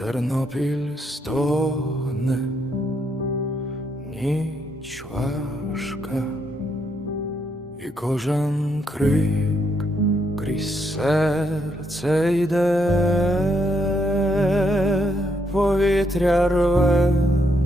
Тернопіль стогне, ніч важка, і кожен крик крізь серце йде, повітря рве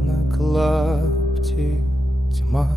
на клапті тьма,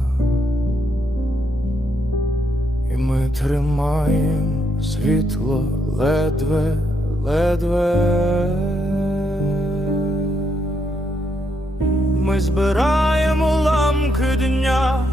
і ми тримаємо світло ледве, ледве. Збираємо уламки дня,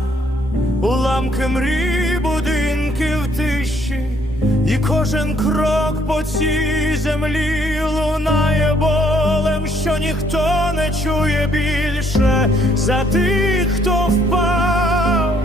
уламки мрій, будинків тиші, і кожен крок по цій землі лунає болем, що ніхто не чує більше за тих, хто впав,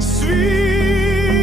свічки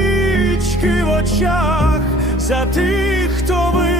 в очах, за тих, хто вирвався.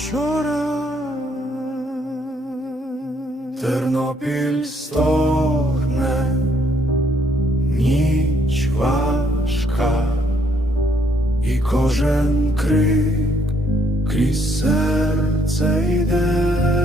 Вчора. Тернопіль стогне, ніч важка, і кожен крик крізь серце йде.